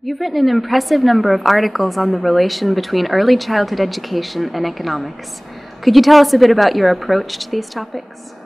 You've written an impressive number of articles on the relation between early childhood education and economics. Could you tell us a bit about your approach to these topics?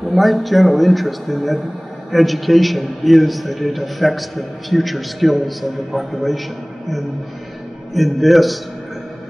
Well, my general interest in ed- education is that it affects the future skills of the population. And in this,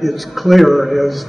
it's clear, as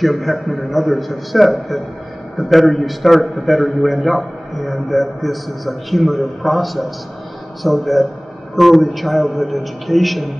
Jim Heckman and others have said, that the better you start, the better you end up, and that this is a cumulative process, so that early childhood education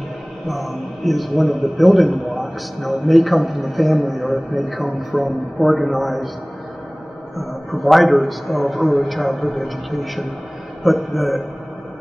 um, is one of the building blocks. Now, it may come from the family or it may come from organized uh, providers of early childhood education, but the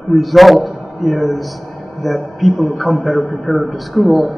result is that people who come better prepared to school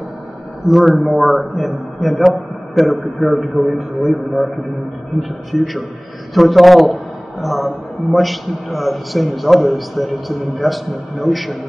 learn more and end up better prepared to go into the labor market and into the future. So it's all uh, much the same as others, that it's an investment notion,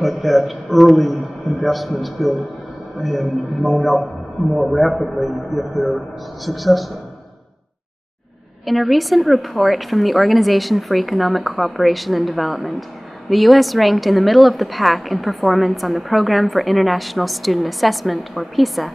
but that early investments build and mount up more rapidly if they're successful. In a recent report from the Organization for Economic Cooperation and Development, the U.S. ranked in the middle of the pack in performance on the Program for International Student Assessment, or PISA.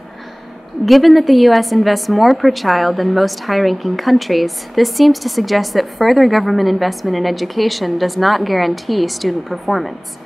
Given that the U.S. invests more per child than most high ranking countries, this seems to suggest that further government investment in education does not guarantee student performance.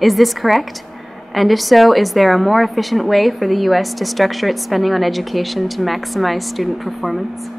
Is this correct? And if so, is there a more efficient way for the U.S. to structure its spending on education to maximize student performance?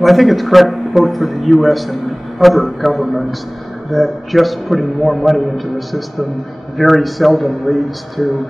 Well, I think it's correct both for the U.S. and other governments that just putting more money into the system very seldom leads to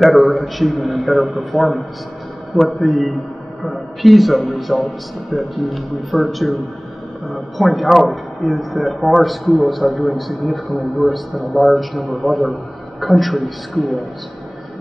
better achievement and better performance. What the uh, PISA results that you refer to uh, point out is that our schools are doing significantly worse than a large number of other country schools.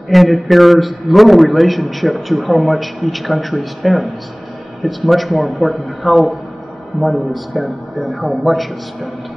And it bears little relationship to how much each country spends. It's much more important how money is spent than how much is spent.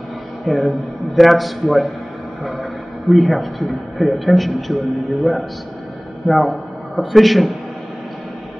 And that's what uh, we have to pay attention to in the U.S. Now, efficient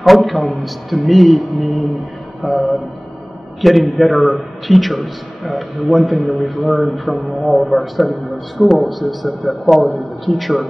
outcomes to me mean uh, getting better teachers. Uh, the one thing that we've learned from all of our studies of schools is that the quality of the teacher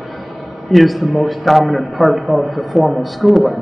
is the most dominant part of the formal schooling.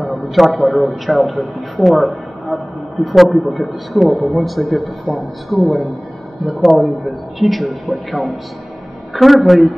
Uh, we talked about early childhood before, uh, before people get to school, but once they get to formal schooling, the quality of the teacher is what counts. Currently,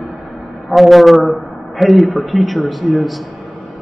our pay for teachers is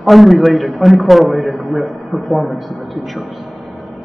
unrelated, uncorrelated with performance of the teachers.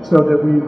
So that we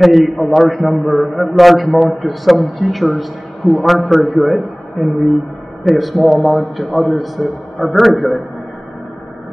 pay a large number, a large amount to some teachers who aren't very good, and we pay a small amount to others that are very good.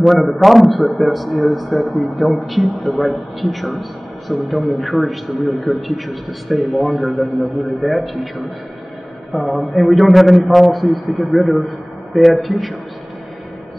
One of the problems with this is that we don't keep the right teachers, so we don't encourage the really good teachers to stay longer than the really bad teachers. Um, and we don't have any policies to get rid of bad teachers.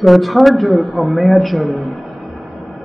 So it's hard to imagine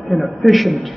an efficient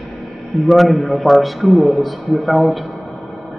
running of our schools without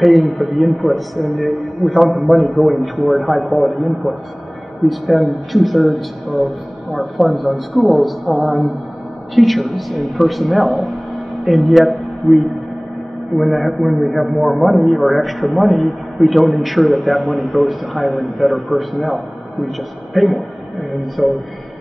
paying for the inputs and without the money going toward high quality inputs. We spend two thirds of our funds on schools on teachers and personnel, and yet we, when, that, when we have more money or extra money, we don't ensure that that money goes to hiring better personnel. We just pay more. And so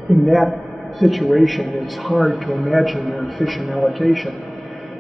in that situation, it's hard to imagine an efficient allocation.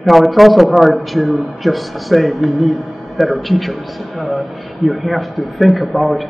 Now, it's also hard to just say we need better teachers. Uh, you have to think about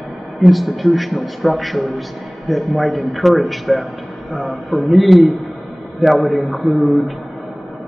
institutional structures that might encourage that. Uh, for me, that would include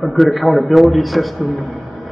a good accountability system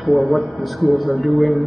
for what the schools are doing,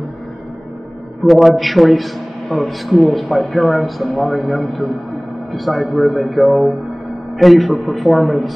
broad choice of schools by parents, allowing them to decide where they go, pay for performance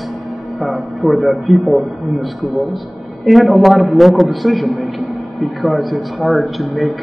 uh, for the people in the schools, and a lot of local decision making because it's hard to make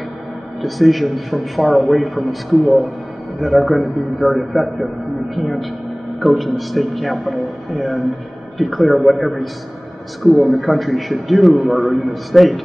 decisions from far away from a school that are going to be very effective. You can't go to the state capital and declare what every school in the country should do or in the state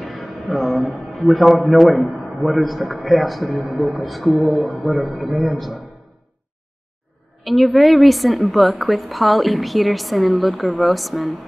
um, without knowing what is the capacity of the local school or what are the demands it. In your very recent book with Paul E. Peterson and Ludger Woessmann,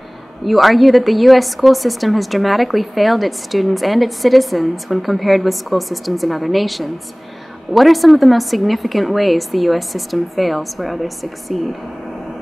you argue that the U.S. school system has dramatically failed its students and its citizens when compared with school systems in other nations. What are some of the most significant ways the U.S. system fails where others succeed?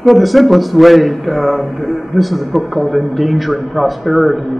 Well, the simplest way, uh, this is a book called Endangering Prosperity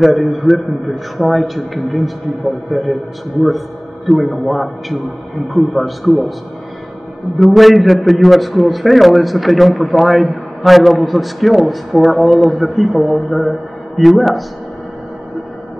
that is written to try to convince people that it's worth doing a lot to improve our schools. The way that the U.S. schools fail is that they don't provide high levels of skills for all of the people of the U.S.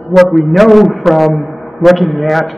What we know from looking at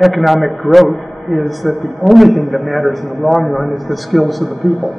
economic growth is that the only thing that matters in the long run is the skills of the people.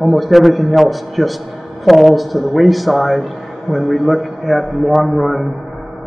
Almost everything else just falls to the wayside when we look at long run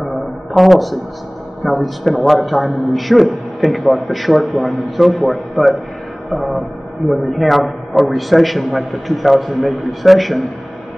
uh, policies. Now, we spend a lot of time, and we should think about the short run and so forth, but uh, when we have a recession like the 2008 recession,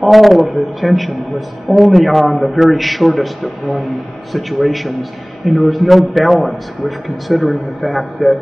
all of the attention was only on the very shortest of run situations, and there was no balance with considering the fact that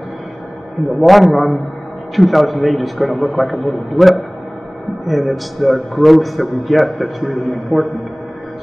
in the long run, 2008 is going to look like a little blip, and it's the growth that we get that's really important.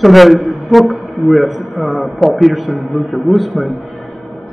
So the book with uh, Paul Peterson and Ludger Woessmann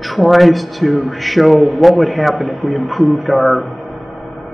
tries to show what would happen if we improved our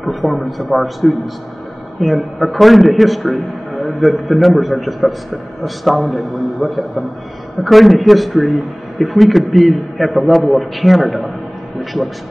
performance of our students. And according to history, uh, the, the numbers are just astounding when you look at them. According to history, if we could be at the level of Canada, which looks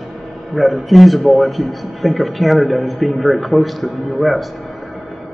rather feasible if you think of Canada as being very close to the U.S.,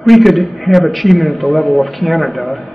we could have achievement at the level of Canada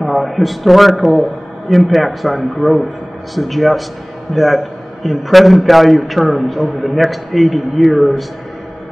uh, historical impacts on growth suggest that in present value terms over the next 80 years,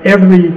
every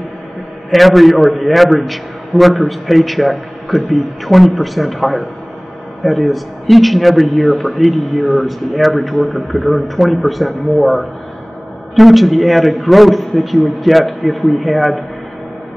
average or the average worker's paycheck could be 20% higher. That is, each and every year for 80 years, the average worker could earn 20% more due to the added growth that you would get if we had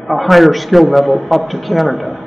a higher skill level up to Canada.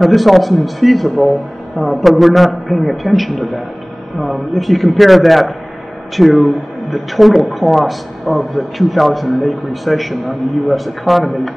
Now, this all seems feasible, uh, but we're not paying attention to that. Um, if you compare that to the total cost of the 2008 recession on the U.S. economy,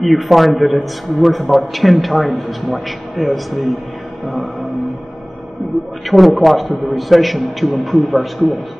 you find that it's worth about 10 times as much as the um, total cost of the recession to improve our schools.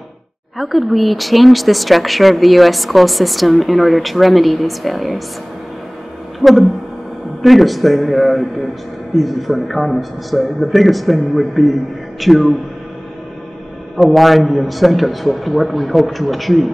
How could we change the structure of the U.S. school system in order to remedy these failures? Well, the biggest thing, uh, easy for an economist to say. The biggest thing would be to align the incentives with what we hope to achieve.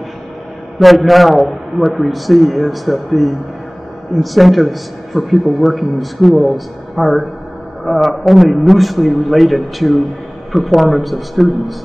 Right now, what we see is that the incentives for people working in schools are uh, only loosely related to performance of students.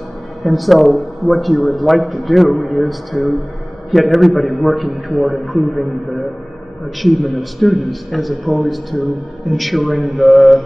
And so what you would like to do is to get everybody working toward improving the achievement of students as opposed to ensuring the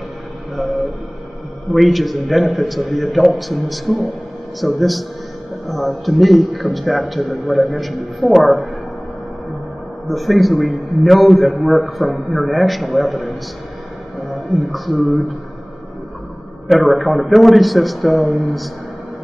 uh, wages and benefits of the adults in the school. So this, uh, to me, comes back to the, what I mentioned before. The things that we know that work from international evidence uh, include better accountability systems,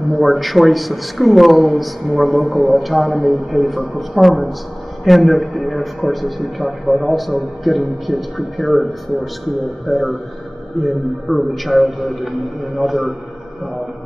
more choice of schools, more local autonomy, pay for performance, and of course, as we talked about, also getting kids prepared for school better in early childhood and, and other uh,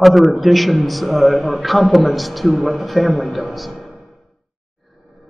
other additions uh, or complements to what the family does.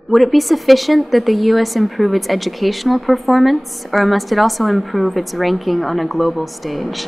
Would it be sufficient that the U.S. improve its educational performance, or must it also improve its ranking on a global stage?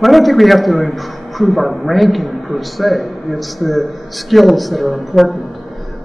Well, I don't think we have to improve our ranking per se. It's the skills that are important.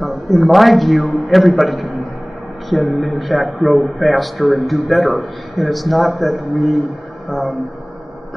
Um, in my view, everybody can can in fact grow faster and do better. And it's not that we um,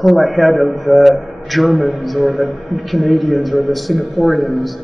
pull ahead of the Germans or the Canadians or the Singaporeans.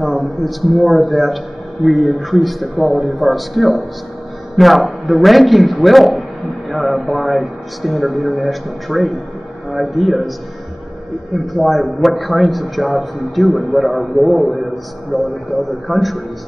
Um, it's more that we increase the quality of our skills. Now, the rankings will, uh, by standard international trade ideas, imply what kinds of jobs we do and what our role is relative to other countries.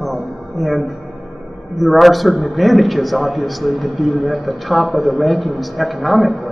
Um, and there are certain advantages, obviously, to being at the top of the rankings economically.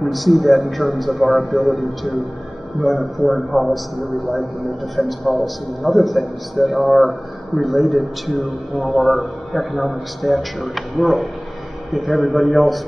We see that in terms of our ability to run a foreign policy that we like and a defense policy and other things that are related to our economic stature in the world. If everybody else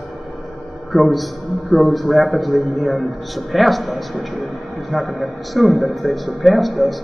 grows grows rapidly and surpassed us, which is not going to happen soon, but if they surpassed us,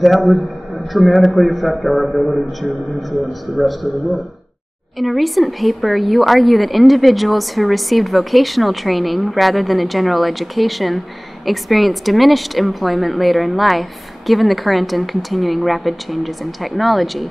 that would dramatically affect our ability to influence the rest of the world. In a recent paper, you argue that individuals who received vocational training rather than a general education experience diminished employment later in life, given the current and continuing rapid changes in technology.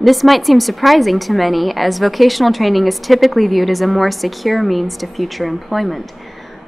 This might seem surprising to many, as vocational training is typically viewed as a more secure means to future employment.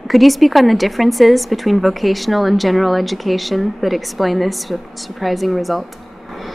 Could you speak on the differences between vocational and general education that explain this surprising result?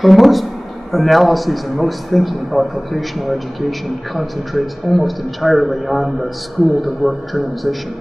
Well, most analyses and most thinking about vocational education concentrates almost entirely on the school to work transition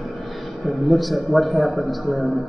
and looks at what happens when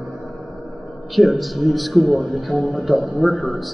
kids leave school and become adult workers.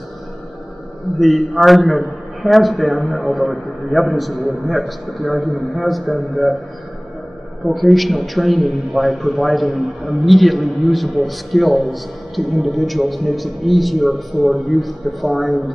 The argument has been, although the evidence is a little mixed, but the argument has been that vocational training by providing immediately usable skills to individuals makes it easier for youth to find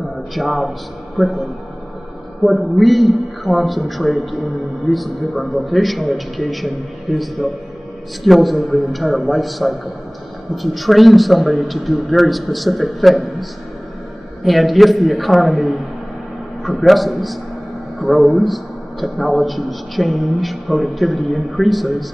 uh, jobs quickly. What we concentrate in recent paper on vocational education is the skills of the entire life cycle. If you train somebody to do very specific things, and if the economy progresses, grows, technologies change, productivity increases,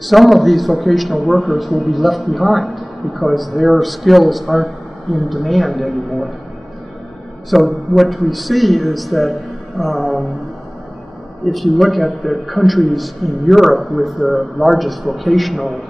some of these vocational workers will be left behind because their skills aren't in demand anymore. So what we see is that um, if you look at the countries in Europe with the largest vocational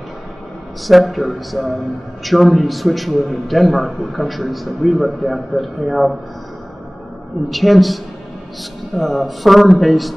sectors, um, Germany, Switzerland, and Denmark were countries that we looked at that have intense uh, firm-based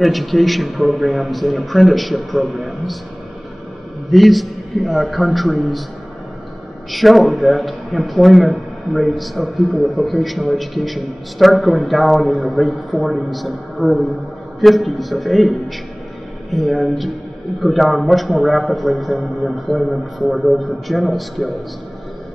education programs and apprenticeship programs. These uh, countries show that employment rates of people with vocational education start going down in the late 40s and early 50s of age and go down much more rapidly than the employment for those with general skills.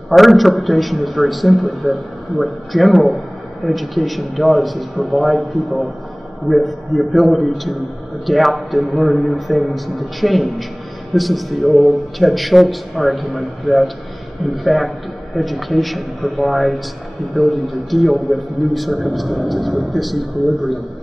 Our interpretation is very simply that what general education does is provide people with the ability to adapt and learn new things and to change. This is the old Ted Schultz argument that, in fact, education provides the ability to deal with new circumstances, with disequilibrium.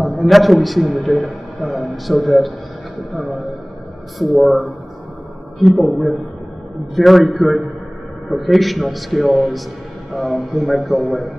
Um, and that's what we see in the data. Um, so that uh, for people with very good vocational skills, um, they might go away.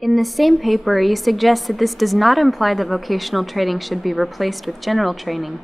In the same paper, you suggest that this does not imply that vocational training should be replaced with general training,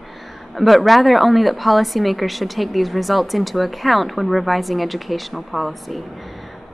but rather only that policymakers should take these results into account when revising educational policy.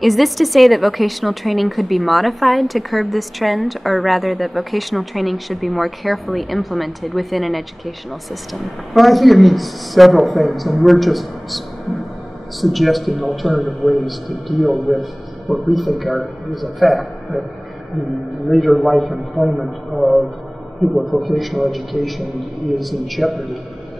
Is this to say that vocational training could be modified to curb this trend, or rather that vocational training should be more carefully implemented within an educational system? Well, I think it means several things, and we're just suggesting alternative ways to deal with what we think are, is a fact the later life employment of with vocational education is in jeopardy.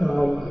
Um,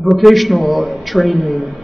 vocational training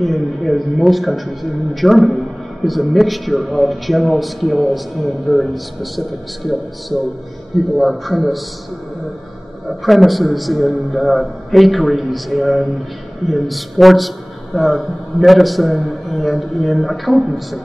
in, in most countries, in Germany, is a mixture of general skills and very specific skills. So people are apprentice, uh, apprentices in uh, bakeries and in sports uh, medicine and in accountancy.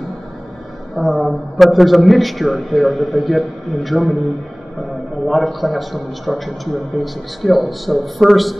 Um, but there's a mixture there that they get in Germany, uh, a lot of classroom instruction too and basic skills. So first,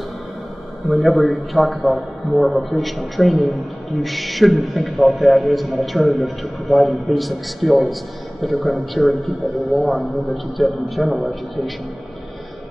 whenever you talk about more vocational training, you shouldn't think about that as an alternative to providing basic skills that are going to carry people along when you get in general education.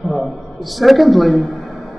Uh, secondly,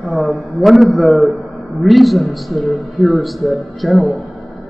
uh, one of the reasons that it appears that general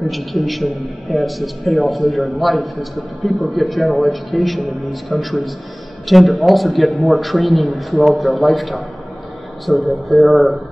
education has its payoff later in life is that the people who get general education in these countries tend to also get more training throughout their lifetime, so that their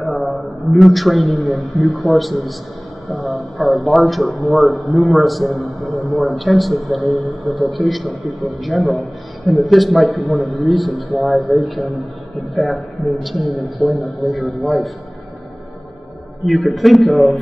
uh, new training and new courses uh, are larger, more numerous, and, and more intensive than the vocational people in general, and that this might be one of the reasons why they can, in fact, maintain employment later in life. You could think of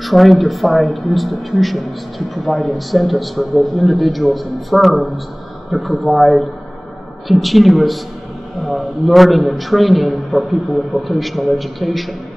trying to find institutions to provide incentives for both individuals and firms to provide continuous uh, learning and training for people with vocational education.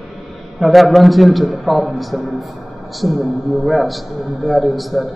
Now that runs into the problems that we've seen in the U.S., and that is that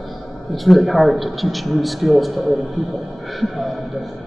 it's really hard to teach new skills to old people. Uh,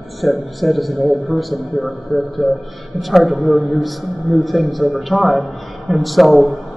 said, said as an old person here that uh, it's hard to learn new, new things over time, and so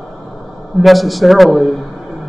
necessarily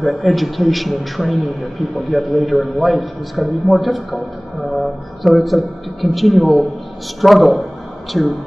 the education and training that people get later in life is going to be more difficult. Uh, so it's a continual struggle to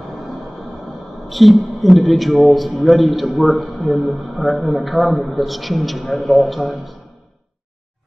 keep individuals ready to work in uh, an economy that's changing at all times.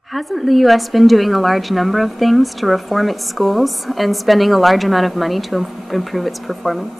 Hasn't the U.S. been doing a large number of things to reform its schools and spending a large amount of money to Im- improve its performance?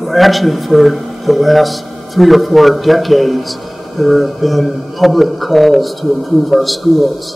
Well, actually, for the last three or four decades, there have been public calls to improve our schools.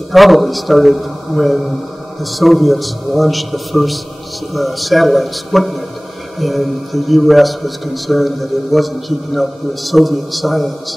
It probably started when the Soviets launched the first uh, satellite Sputnik, and the U.S. was concerned that it wasn't keeping up with Soviet science.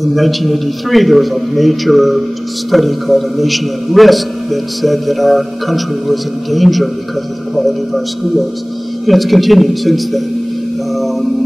In 1983, there was a major study called A Nation at Risk that said that our country was in danger because of the quality of our schools. And it's continued since then. Um,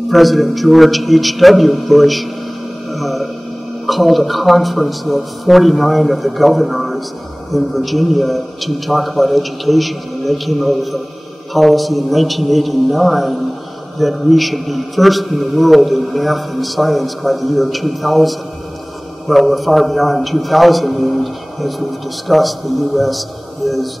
President George H.W. Bush uh, called a conference of 49 of the governors in Virginia to talk about education, and they came out with a policy in 1989 that we should be first in the world in math and science by the year 2000. Well, we're far beyond 2000, and as we've discussed, the U.S. is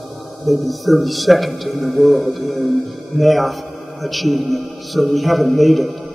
maybe 32nd in the world in math achievement, so we haven't made it.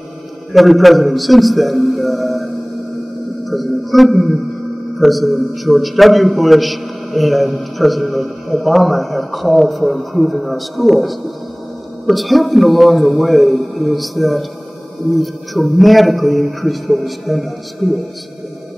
Every president since then, uh, President Clinton, President George W. Bush, and President Obama have called for improving our schools. What's happened along the way is that we've dramatically increased what we spend on schools.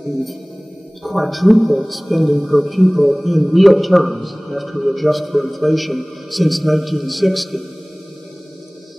We've quadrupled spending per pupil in real terms after we adjust for inflation since 1960.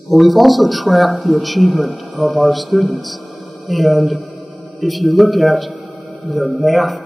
But we've also tracked the achievement of our students. And if you look at the math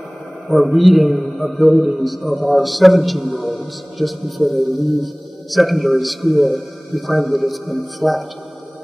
or reading abilities of our 17 year olds just before they leave secondary school, we find that it's been flat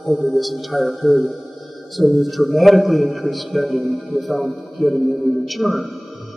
over this entire period. So we've dramatically increased spending without getting any return.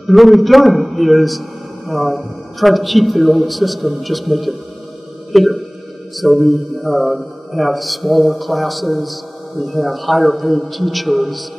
And what we've done is uh, try to keep the old system, just make it bigger. So we uh, have smaller classes, we have higher paid teachers,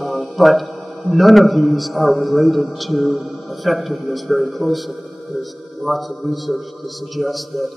uh, but none of these are related to effectiveness very closely. There's lots of research to suggest that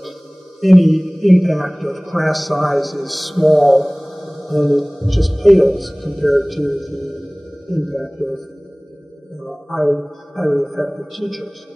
any impact of class size is small and it just pales compared to the impact of uh, highly, highly effective teachers.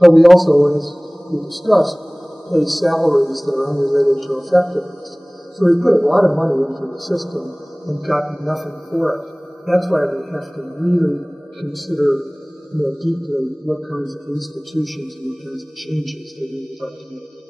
But we also, as we discussed, pay salaries that are unrelated to effectiveness. So we put a lot of money into the system and got nothing for it. That's why we have to really consider more deeply what kinds of institutions and what kinds of changes that we would like to make.